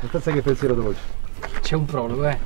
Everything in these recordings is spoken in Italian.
Pensa che pensiero dolce. C'è un prologo, eh.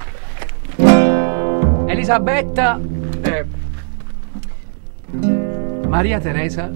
Elisabetta. eh, Maria Teresa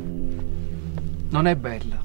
non è bella.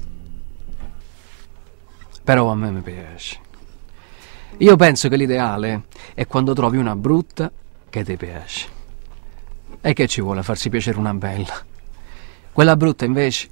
Però a me mi piace. Io penso che l'ideale è quando trovi una brutta che ti piace. E che ci vuole a farsi piacere una bella? Quella brutta invece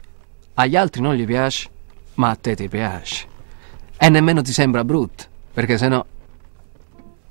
agli altri non gli piace, ma a te ti piace. E nemmeno ti sembra brutta, perché sennò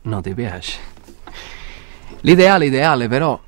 non ti piace. L'ideale ideale però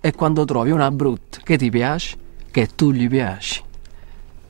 è quando trovi una brutta che ti piace, che tu gli piaci.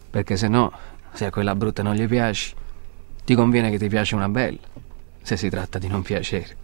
Perché sennò, se a quella brutta non gli piaci, ti conviene che ti piace una bella, se si tratta di non piacere.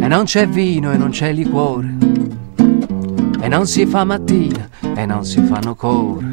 E non c'è vino e non c'è liquore, e non si fa mattina e non si fanno core.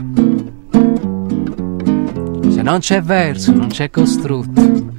Se non c'è verso, non c'è costrutto,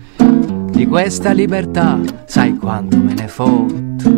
di questa libertà sai quanto me ne fotto.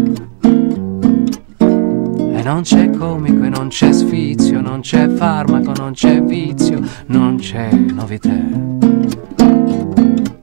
E non c'è comico e non c'è sfizio, non c'è farmaco, non c'è vizio, non c'è novità.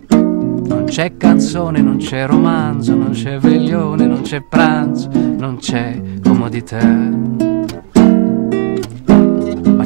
Non c'è canzone, non c'è romanzo, non c'è veglione, non c'è pranzo, non c'è comodità.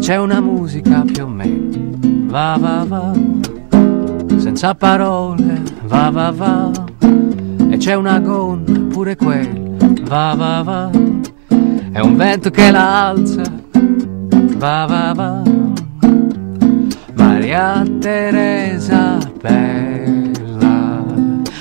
C'è una musica più o meno, va va va, senza parole, va va va. E c'è una gonna, pure quella, va va va. È un vento che la alza, va va va. Maria Teresa bella,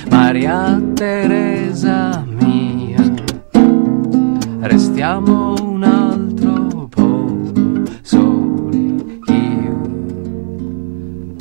Maria Teresa mia, restiamo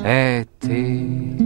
été.